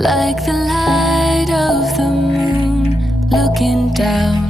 like the light of the moon looking down.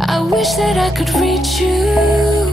I wish that I could reach you.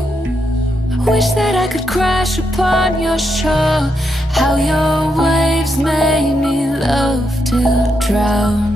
Wish that I could crash upon your shore. How your waves made me love to drown.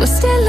We're still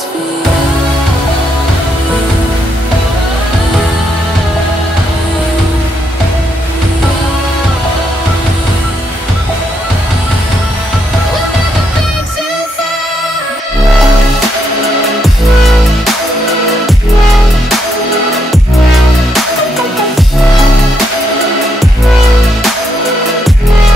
just feel